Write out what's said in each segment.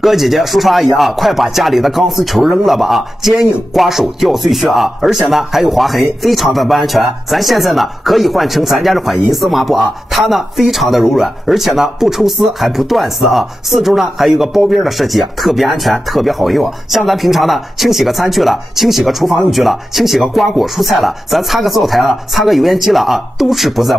哥姐姐、叔叔阿姨啊，快把家里的钢丝球扔了吧啊！坚硬、刮手、掉碎屑啊，而且呢还有划痕，非常的不安全。咱现在呢可以换成咱家这款银丝抹布啊，它呢非常的柔软，而且呢不抽丝还不断丝啊，四周呢还有一个包边的设计，特别安全，特别好用。像咱平常呢清洗个餐具了，清洗个厨房用具了，清洗个瓜果蔬菜了，咱擦个灶台了，擦个油烟机了啊，都是不在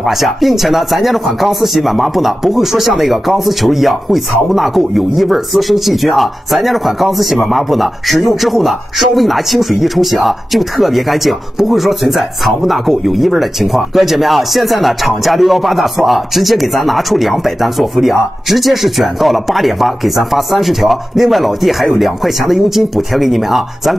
话下。并且呢，咱家这款钢丝洗碗抹布呢，不会说像那个钢丝球一样会藏污纳垢、有异味、滋生细。细菌啊，咱家这款钢丝洗碗抹布呢，使用之后呢，稍微拿清水一冲洗啊，就特别干净，不会说存在藏污纳垢、有异味的情况。哥姐妹啊，现在呢，厂家六幺八大促啊，直接给咱拿出两百单做福利啊，直接是卷到了八点八，给咱发三十条。另外老弟还有两块钱的佣金补贴给你们啊，咱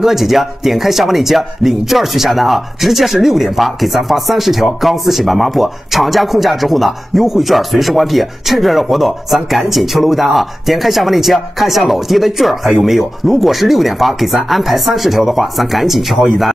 哥姐姐点开下方链接领券去下单啊，直接是六点八给咱发三十条钢丝洗碗抹布，厂家控价之后呢，优惠券随时关闭，趁着这活动，咱赶紧去搂单啊！点开下方链接看一老爹的券还有没有？如果是六点八给咱安排三十条的话，咱赶紧去薅一单。